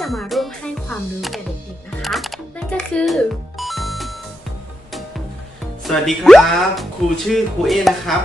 จะมาร่วมให้ความรู้แก่เด็กๆนะคะ นั่นก็คือ สวัสดีครับ ครูชื่อครูเอนะครับ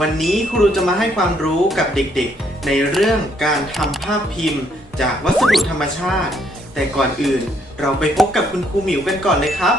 วันนี้ครูจะมาให้ความรู้กับเด็กๆ ในเรื่องการทำภาพพิมพ์ จากวัสดุธรรมชาติ แต่ก่อนอื่นเราไปพบกับคุณครูหมิวกันก่อนเลยครับ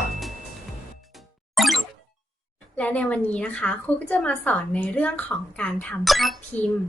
และในวันนี้นะคะ ครูก็จะมาสอนในเรื่องของการทำภาพพิมพ์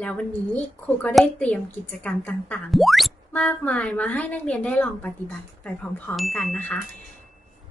แล้ววันนี้ครูก็ได้เตรียมกิจกรรมต่างๆ มากมายมาให้นักเรียนได้ลองปฏิบัติไปพร้อมๆกันนะคะ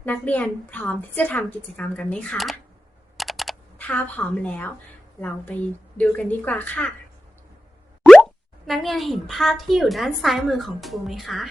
นักเรียนพร้อมที่จะทำกิจกรรมกันไหมคะ ถ้าพร้อมแล้ว เราไปดูกันดีกว่าค่ะ นักเรียนเห็นภาพที่อยู่ด้านซ้ายมือของครูไหมคะ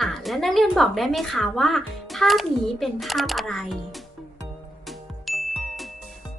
อ่าและนักเรียนบอกได้ไหมคะว่า ภาพนี้เป็นภาพอะไร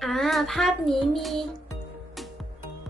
อ่าภาพนี้มี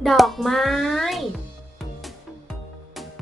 ดอกไม้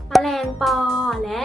แมลงปอและ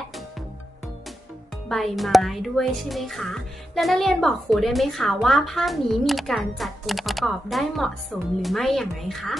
ใบไม้ด้วยใช่ไหมคะ แล้วนักเรียนบอกครูได้ไหมคะว่าภาพนี้มีการจัดองค์ประกอบได้เหมาะสมหรือไม่อย่างไรคะ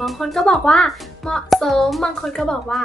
บางคนก็บอกว่าเหมาะสม บางคนก็บอกว่า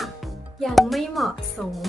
ยังไม่เหมาะสม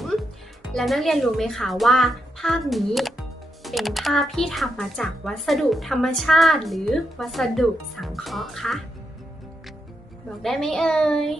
แล้วนักเรียนรู้ไหมคะว่า ภาพนี้เป็นภาพที่ทำมาจากวัสดุธรรมชาติ หรือวัสดุสังเคราะห์คะ บอกได้ไหมเอ่ย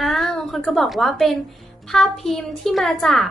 อ้าวบางคนก็บอกว่าเป็นภาพพิมพ์ที่มาจาก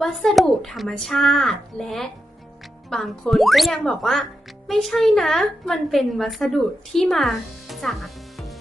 วัสดุธรรมชาติ และบางคนก็ยังบอกว่า ไม่ใช่นะ มันเป็นวัสดุที่มาจาก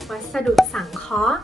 วัสดุสังเคราะห์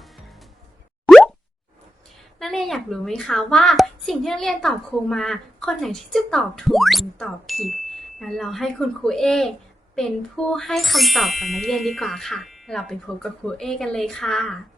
นักเรียนอยากรู้ไหมคะว่าสิ่งที่นักเรียนตอบครูมา คนไหนที่จะตอบถูกหรือตอบผิดงั้นเราให้คุณครูเอเป็นผู้ให้คำตอบกับนักเรียนดีกว่าค่ะ เราไปพบกับครูเอกันเลยค่ะ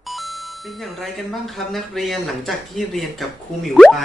เป็นอย่างไรกันบ้างครับนักเรียนหลังจากที่เรียนกับครูหมิวไป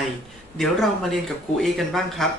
เดี๋ยวเรามาเรียนกับครูเอกันบ้างครับ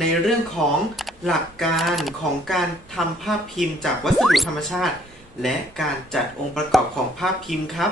ในเรื่องของหลักการของการทำภาพพิมพ์จากวัสดุธรรมชาติ และการจัดองค์ประกอบของภาพพิมพ์ครับ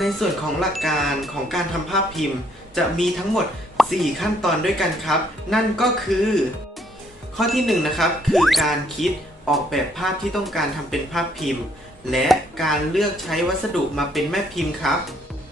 ในส่วนของหลักการของการทำภาพพิมพ์ จะมีทั้งหมด 4 ขั้นตอนด้วยกันครับ นั่นก็คือ ข้อที่1นะครับคือการคิดออกแบบภาพที่ต้องการทำเป็นภาพพิมพ์ และการเลือกใช้วัสดุมาเป็นแม่พิมพ์ครับ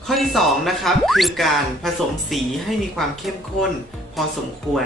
ข้อที่2นะครับคือการผสมสีให้มีความเข้มข้น พอสมควร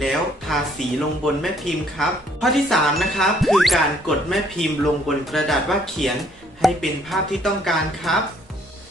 แล้วทาสีลงบนแม่พิมพ์ครับ ข้อที่3นะครับคือการกดแม่พิมพ์ลงบนกระดาษวาดเขียน ให้เป็นภาพที่ต้องการครับ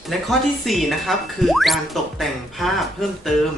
และข้อทีสี่4นะครับคือการตกแต่งภาพเพิ่มเติม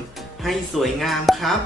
ให้สวยงามครับ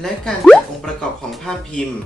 และการจัดองค์ประกอบของภาพพิมพ์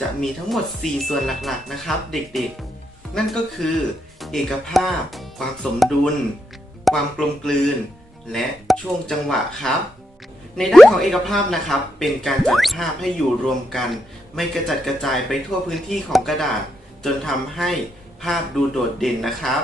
จะมีทั้งหมด 4 ส่วนหลักๆนะครับ เด็กๆ นั่นก็คือ เอกภาพ ความสมดุล ความกลมกลืน และช่วงจังหวะครับ ในด้านของเอกภาพนะครับ เป็นการจัดภาพให้อยู่รวมกัน ไม่กระจัดกระจายไปทั่วพื้นที่ของกระดาษ จนทำให้ภาพดูโดดเด่นนะครับ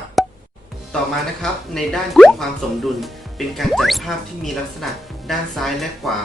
ต่อมานะครับ ในด้านของความสมดุล เป็นการจัดภาพที่มีลักษณะด้านซ้ายและขวา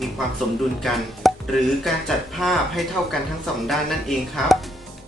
มีความสมดุลกัน หรือการจัดภาพให้เท่ากันทั้งสองด้านนั่นเองครับ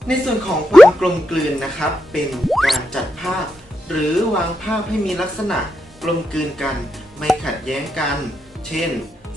ในส่วนของความกลมกลืนนะครับ เป็นการจัดภาพ หรือวางภาพให้มีลักษณะกลมกลืนกัน ไม่ขัดแย้งกัน เช่น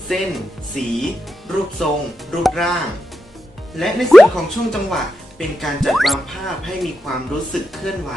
เส้น สี รูปทรง รูปร่าง และในส่วนของช่วงจังหวะ เป็นการจัดวางภาพให้มีความรู้สึกเคลื่อนไหว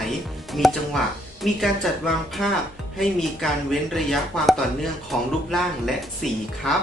มีจังหวะ มีการจัดวางภาพ ให้มีการเว้นระยะความต่อเนื่องของรูปร่างและสีครับ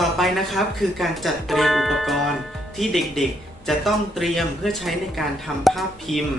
ต่อไปนะครับคือการจัดเตรียมอุปกรณ์ที่เด็กๆ จะต้องเตรียมเพื่อใช้ในการทำภาพพิมพ์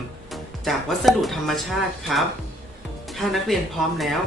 จากวัสดุธรรมชาติครับ ถ้านักเรียนพร้อมแล้ว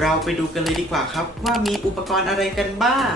เราไปดูกันเลยดีกว่าครับ ว่ามีอุปกรณ์อะไรกันบ้าง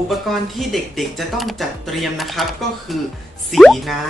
อุปกรณ์ที่เด็กๆ จะต้องจัดเตรียมนะครับ ก็คือ สีน้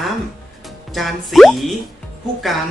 ำจานสี ผู้กัน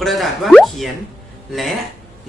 กระดาษวาดเขียน และ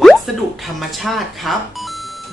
วัสดุธรรมชาติครับ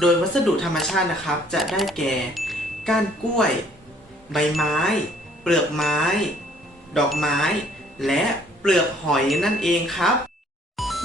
โดยวัสดุธรรมชาตินะครับ จะได้แก่ ก้านกล้วย ใบไม้ เปลือกไม้ ดอกไม้ และเปลือกหอยนั่นเองครับ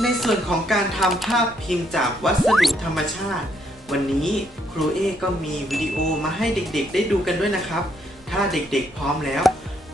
ในส่วนของการทำภาพพิมพ์จากวัสดุธรรมชาติ วันนี้ครูเอก็มีวิดีโอมาให้เด็กๆ ได้ดูกันด้วยนะครับ ถ้าเด็กๆพร้อมแล้ว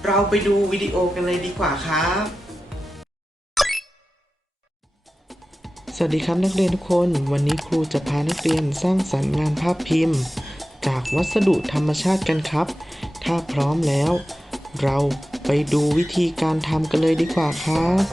เราไปดูวิดีโอกันเลยดีกว่าครับ สวัสดีครับนักเรียนทุกคน วันนี้ครูจะพานักเรียนสร้างสรรค์งานภาพพิมพ์ จากวัสดุธรรมชาติกันครับ ถ้าพร้อมแล้ว เราไปดูวิธีการทำกันเลยดีกว่าครับ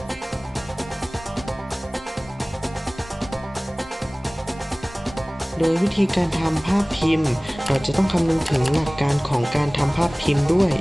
โดยวิธีการทำภาพพิมพ์ เราจะต้องคำนึงถึงหลักการของการทำภาพพิมพ์ด้วย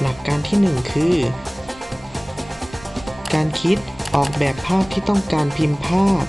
หลักการที่หนึ่งคือ การคิดออกแบบภาพที่ต้องการพิมพ์ภาพ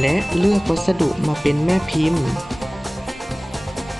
และเลือกวัสดุมาเป็นแม่พิมพ์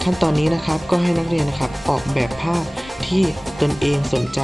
ขั้นตอนนี้นะครับก็ให้นักเรียนนะครับออกแบบภาพ ที่ตนเองสนใจ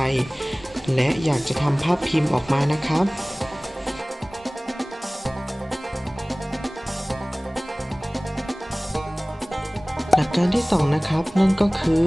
และอยากจะทำภาพพิมพ์ออกมานะครับหลักการที่ 2 นะครับ นั่นก็คือ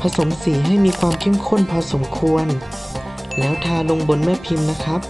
ผสมสีให้มีความเข้มข้นพอสมควร แล้วทาลงบนแม่พิมพ์นะครับ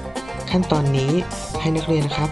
ขั้นตอนนี้ให้นักเรียนนะครับ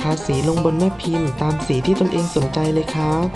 ทาสีลงบนแม่พิมพ์ตามสีที่ตนเองสนใจเลยครับ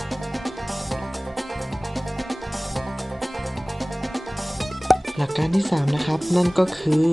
การที่ 3 นะครับ นั่นก็คือ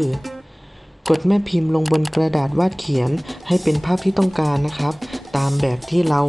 กดแม่พิมพ์ลงบนกระดาษวาดเขียนให้เป็นภาพที่ต้องการนะครับ ตามแบบที่เรา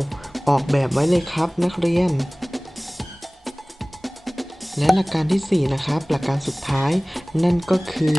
ออกแบบไว้เลยครับนักเรียน และหลักการที่ 4 นะครับ หลักการสุดท้าย นั่นก็คือ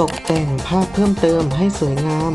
ตกแต่งภาพเพิ่มเติมให้สวยงาม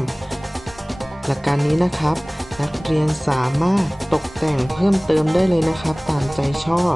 หลักการนี้นะครับ นักเรียนสามารถตกแต่งเพิ่มเติมได้เลยนะครับ ตามใจชอบ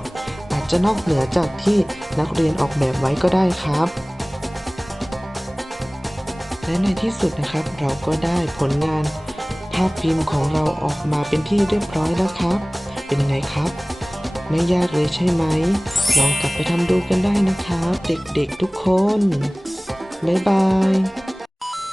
จะนอกเหนือจากที่นักเรียนออกแบบไว้ก็ได้ครับ และในที่สุดนะครับเราก็ได้ผลงานภาพพิมพ์ของเราออกมาเป็นที่เรียบร้อยแล้วครับ เป็นยังไงครับ ไม่ยากเลยใช่ไหม ลองกลับไปทำดูกันได้นะครับ เด็กๆทุกคนบ๊ายบาย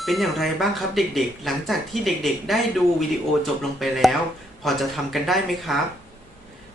เป็นอย่างไรบ้างครับเด็กๆ หลังจากที่เด็กๆ ได้ดูวิดีโอจบลงไปแล้ว พอจะทำกันได้ไหมครับ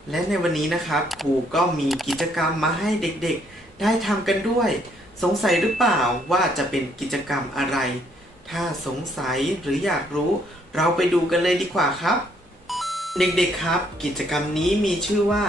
และในวันนี้นะครับครูก็มีกิจกรรมมาให้เด็กๆ ได้ทำกันด้วย สงสัยหรือเปล่าว่าจะเป็นกิจกรรมอะไร ถ้าสงสัยหรืออยากรู้ เราไปดูกันเลยดีกว่าครับ เด็กๆครับ กิจกรรมนี้มีชื่อว่า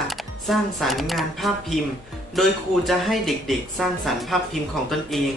สร้างสรรค์งานภาพพิมพ์ โดยครูจะให้เด็กๆ สร้างสรรค์ภาพพิมพ์ของตนเอง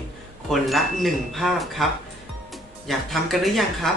คนละหนึ่งภาพครับ อยากทำกันหรือยังครับ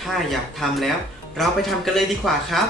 ถ้าอยากทำแล้ว เราไปทำกันเลยดีกว่าครับ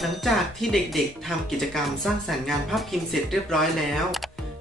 หลังจากที่เด็กๆทำกิจกรรมสร้างสรรค์งานภาพพิมพ์เสร็จเรียบร้อยแล้ว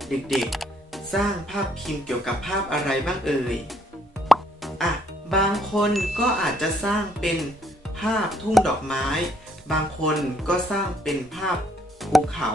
เด็กๆ สร้างภาพพิมพ์เกี่ยวกับภาพอะไรบ้างเอ่ยอะบางคนก็อาจจะสร้างเป็นภาพทุ่งดอกไม้ บางคนก็สร้างเป็นภาพภูเขา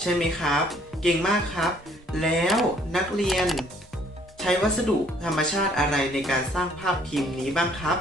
ใช่ไหมครับ เก่งมากครับ แล้วนักเรียน ใช้วัสดุธรรมชาติอะไรในการสร้างภาพพิมพ์นี้บ้างครับ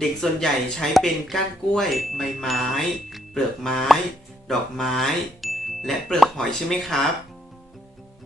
เด็กส่วนใหญ่ใช้เป็นก้านกล้วย ใบไม้ เปลือกไม้ ดอกไม้ และเปลือกหอยใช่ไหมครับ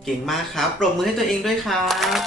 เก่งมากครับ ปรบมือให้ตัวเองด้วยครับ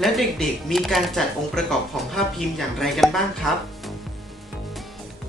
และเด็กๆ มีการจัดองค์ประกอบของภาพพิมพ์อย่างไรกันบ้างครับ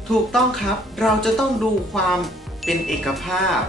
ถูกต้องครับ เราจะต้องดูความเป็นเอกภาพ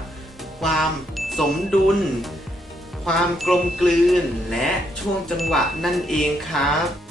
ความสมดุลความกลมกลืนและช่วงจังหวะนั่นเองครับ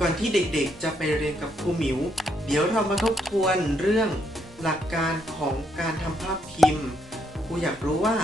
ก่อนที่เด็กๆ จะไปเรียนกับครูหมิว เดี๋ยวเรามาทบทวนเรื่องหลักการของการทำภาพพิมพ์ ครูอยากรู้ว่า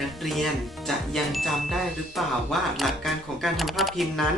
นักเรียนจะยังจำได้หรือเปล่าว่าหลักการของการทำภาพพิมพ์นั้น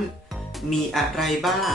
มีอะไรบ้าง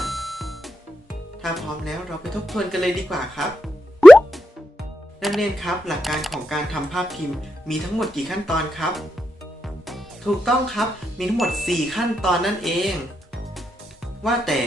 ถ้าพร้อมแล้วเราไปทบทวนกันเลยดีกว่าครับ นักเรียนครับหลักการของการทำภาพพิมพ์ มีทั้งหมดกี่ขั้นตอนครับ ถูกต้องครับมีทั้งหมด 4 ขั้นตอนนั่นเอง ว่าแต่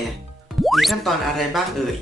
มีขั้นตอนอะไรบ้างเอ่ย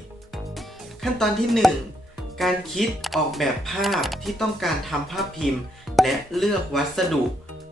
ขั้นตอนที่ 1 การคิดออกแบบภาพที่ต้องการทำภาพพิมพ์ และเลือกวัสดุ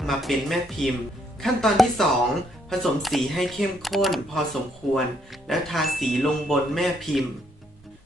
มาเป็นแม่พิมพ์ ขั้นตอนที่ 2 ผสมสีให้เข้มข้นพอสมควร แล้วทาสีลงบนแม่พิมพ์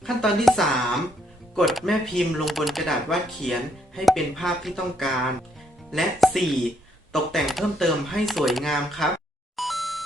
ขั้นตอนที่ 3 กดแม่พิมพ์ลงบนกระดาษวาดเขียนให้เป็นภาพที่ต้องการ และ 4 ตกแต่งเพิ่มเติมให้สวยงามครับ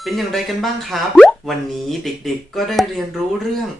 เป็นอย่างไรกันบ้างครับ วันนี้เด็กๆก็ได้เรียนรู้เรื่อง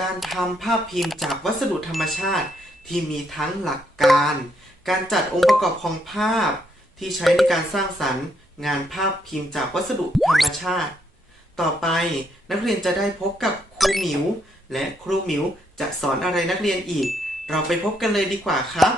การทำภาพพิมพ์จากวัสดุธรรมชาติ ที่มีทั้งหลักการ การจัดองค์ประกอบของภาพ ที่ใช้ในการสร้างสรรค์ งานภาพพิมพ์จากวัสดุธรรมชาติ ต่อไปนักเรียนจะได้พบกับครูหมิว และครูหมิวจะสอนอะไรนักเรียนอีก เราไปพบกันเลยดีกว่าครับ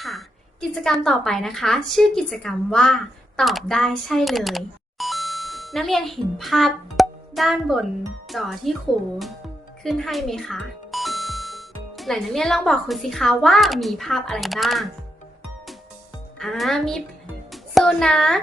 ค่ะ กิจกรรมต่อไปนะคะ ชื่อกิจกรรมว่า ตอบได้ใช่เลย นักเรียนเห็นภาพด้านบนจอที่ครูขึ้นให้ไหมคะไหนนักเรียนลองบอกครูสิคะว่ามีภาพอะไรบ้าง อ่า มีสุนัข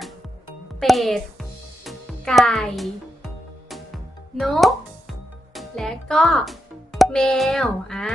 เป็ด ไก่ นก และก็แมว อ่า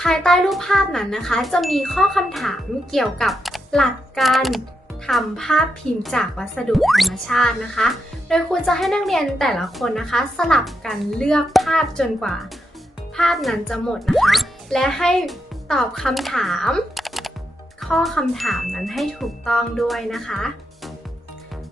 ภายใต้รูปภาพนั้นนะคะ จะมีข้อคำถามเกี่ยวกับหลักการ ทำภาพพิมพ์จากวัสดุธรรมชาตินะคะ โดยครูจะให้นักเรียนแต่ละคนนะคะ สลับกันเลือกภาพจนกว่า ภาพนั้นจะหมดนะคะ และให้ตอบคำถาม ข้อคำถามนั้นให้ถูกต้องด้วยนะคะ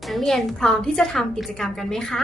นักเรียนพร้อมที่จะทำกิจกรรมกันไหมคะ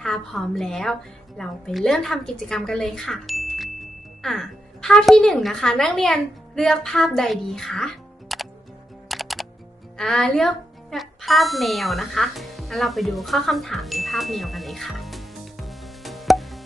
ถ้าพร้อมแล้ว เราไปเริ่มทำกิจกรรมกันเลยค่ะ อะภาพที่หนึ่งนะคะ นักเรียนเลือกภาพใดดีคะ อ่าเลือกภาพแมวนะคะงั้นเราไปดูข้อคำถามในภาพแมวกันเลยค่ะ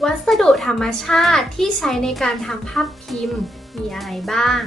วัสดุธรรมชาติที่ใช้ในการทำภาพพิมพ์มีอะไรบ้าง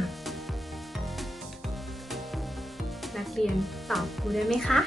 นักเรียนตอบครูได้ไหมคะ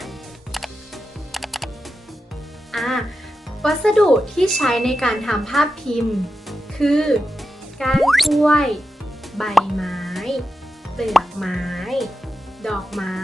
อ่าวัสดุที่ใช้ในการทำภาพพิมพ์ คือก้านกล้วย ใบไม้ เปลือกไม้ ดอกไม้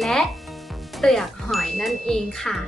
และเปลือกหอยนั่นเองค่ะ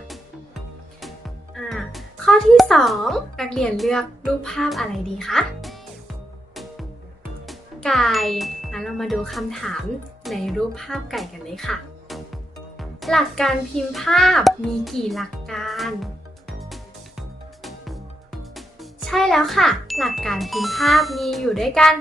ข้อที่ 2 นักเรียนเลือกรูปภาพอะไรดีคะ ไก่งั้นเรามาดูคำถามในรูปภาพไก่กันเลยค่ะ หลักการพิมพ์ภาพมีกี่หลักการ ใช่แล้วค่ะ หลักการพิมพ์ภาพมีอยู่ด้วยกัน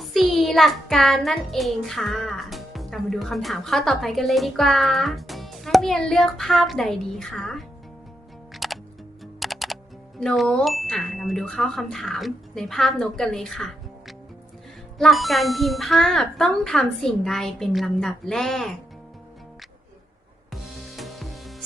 4 หลักการนั่นเองค่ะ เรามาดูคำถามข้อต่อไปกันเลยดีกว่า นักเรียนเลือกภาพใดดีคะนก อะ เรามาดูข้อคำถามในภาพนกกันเลยค่ะ หลักการพิมพ์ภาพต้องทำสิ่งใดเป็นลำดับแรก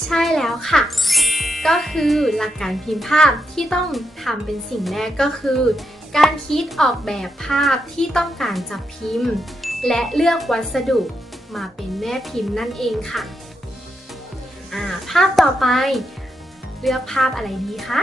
ใช่แล้วค่ะ ก็คือหลักการพิมพ์ภาพที่ต้องทำเป็นสิ่งแรกก็คือ การคิดออกแบบภาพที่ต้องการจะพิมพ์ และเลือกวัสดุมาเป็นแม่พิมพ์นั่นเองค่ะาภาพต่อไป เลือกภาพอะไรดีคะ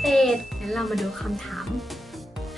เป็ดงั้นเรามาดูคำถาม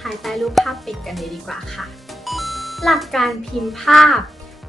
ภายใต้รูปภาพเป็ดกันเลยดีกว่าค่ะ หลักการพิมพ์ภาพ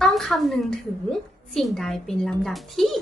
ต้องคำนึงถึงสิ่งใดเป็นลำดับที่ 2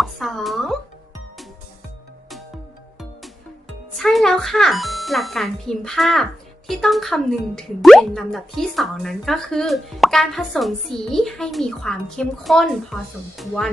ใช่แล้วค่ะ หลักการพิมพ์ภาพ ที่ต้องคำนึงถึงเป็นลำดับที่ 2 นั้นก็คือ การผสมสีให้มีความเข้มข้นพอสมควร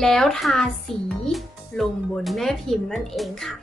แล้วทาสีลงบนแม่พิมพ์นั่นเองค่ะ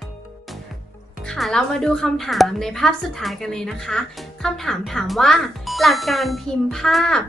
ค่ะเรามาดูคำถามในภาพสุดท้ายกันเลยนะคะคำถามถามว่า หลักการพิมพ์ภาพ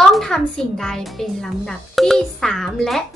ต้องทำสิ่งใดเป็นลำดับที่ 3 และ 4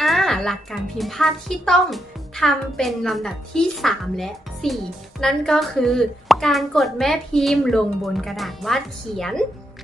อ่าหลักการพิมพ์ภาพที่ต้อง ทำเป็นลำดับที่ 3 และ 4 นั่นก็คือการกดแม่พิมพ์ลงบนกระดาษวาดเขียน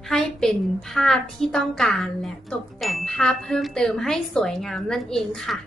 ให้เป็นภาพที่ต้องการและตกแต่งภาพเพิ่มเติมให้สวยงามนั่นเองค่ะ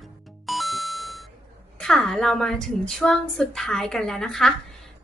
ค่ะเรามาถึงช่วงสุดท้ายกันแล้วนะคะ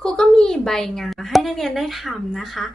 ครูก็มีใบงานให้นักเรียนได้ทำนะคะ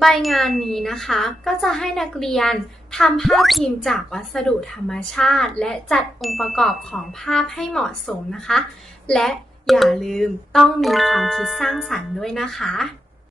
ใบงานนี้นะคะก็จะให้นักเรียนทำภาพพิมพ์จากวัสดุธรรมชาติ และจัดองค์ประกอบของภาพให้เหมาะสมนะคะ และอย่าลืมต้องมีความคิดสร้างสรรค์ด้วยนะคะ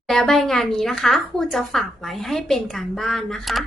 แล้วใบงานนี้นะคะครูจะฝากไว้ให้เป็นการบ้านนะคะ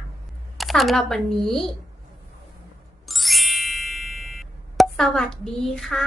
สำหรับวันนี้ สวัสดีค่ะ